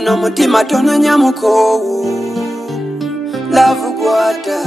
guno mutima tononyamukowu lavu gwata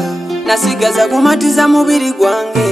nasigaza gumatiza mubiri gwange.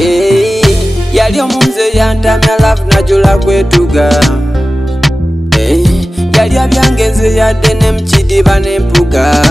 Eh, yali omunze yantamya lavu najula kwetuga. Eh, yali abyangenze yadde nemukidiba nempuga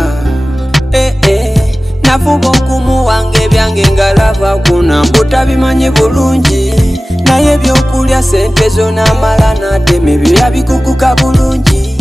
Eh, eh, nafuba okumuwanga ebyange nga lava kuna mbutabimanyi bulungi naye ebyokulya sente zo namala natema ebyo yabikukuka bulungi.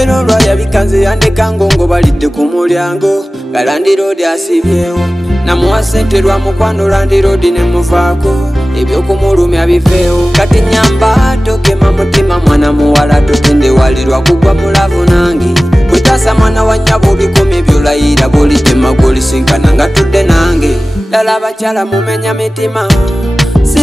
Era olwaya bikanze yandeka ngo balidde ku mulyango nga landiroodi asibyewo. Namuwa sente lwa mukwano landiroodi nemuvaako ebyokumulumya biveewo kati nyamba togema mutima mwana muwala totendewalirwa kugwa mulavu nange. Kwetasa mwana wa nyabo bikumi byolayira bolitema golisinkana nga tudde nange. Ddala abakyala mumenya mitima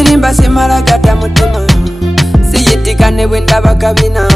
sirimba simalagata mutima. Siyitika ne bwe ndaba kabina.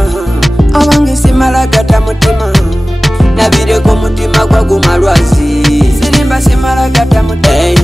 Abange simalagata mutima. Nabireko mutima gwaguma lwazi sirimba simalagata mutima. Hey.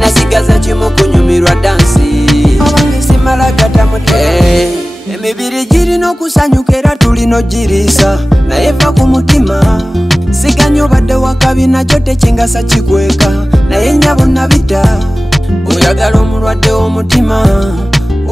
nasigaza kimu kunyumirwa dansi. Abange simalagata mutima. Hey. emibiri girina okusanyuka era tulina ogiriisa naye va ku mutima. Siganya obadde wakabina kyo tekingasa kikweka. Naye nyabo nabita oyagala omulwadde w'omutima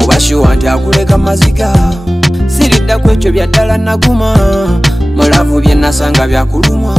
obashiwa nti akuleka maziga. Siridda ku ekyo byaddala naguma mulavu bye nasanga byakulumwa.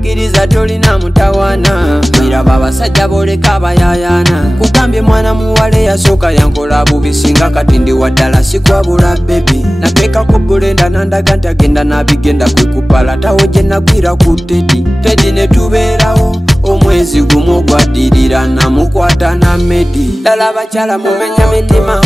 Kkiriza tolina mutawaana miraba abasajja boleka abayayana kugambye mwana muwala eyasooka yankola bubi singa kati ndi waddala sikwabula bebi nateekako bulenda nandaga nti agenda nabigenda kwekupala tawo gye nagwira ku tedi tedi ne tubeerawo omwezi gumu ogwaddirira namukwata na medi. Ddala abakyala mumenya mitima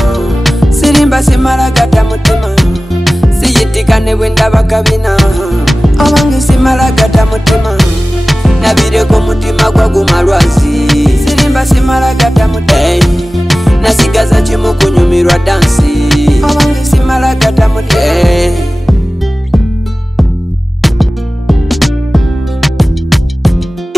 sirimba simalagata mutima. Siyitika ne bwe ndaba kabina. Abange simalagata mutima. Nabireko mutima gwaguma lwazi. Sirimba simalagata mutima. Hey. nasigaza kimu kunyumirwa dansi. Abange simalagata mutima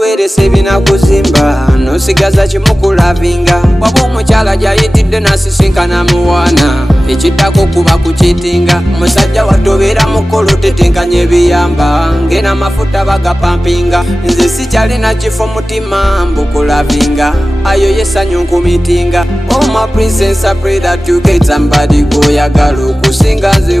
wamwagadde weeresa ebinakuzimba nosigaza kimukulavinga waba omukyala gyayitidde nasisinkana muwaana ekittako kuba kukitinga omusajja watobeera mukolo tetenkanya ebiyamba ngena amafuta bagapampinga. Nze sikyalina kifo mutima mbukulavinga ayo yesanyu nkumitinga oma princess I pray that you get somebody goyagala okusinga nze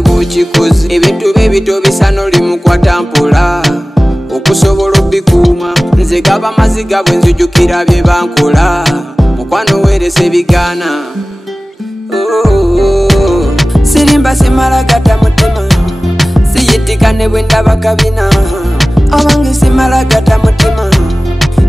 bwokikozi ebintu bebito bisa nolimukwata mpola okusobola obikuuma gaba maziga bwe nzijukira bye bankola. Mukwano weeresa ebigaana. Oh, sirimba simalagata mutima. Siyitika ne bwe ndaba kabina. Abange simalagata mutima.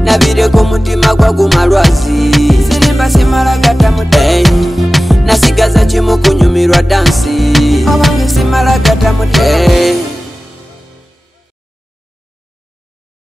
Nabireko mutima gwaguma lwazi sirimba simalagata mutima. Hey. nasigaza kimu kunyumirwa dansi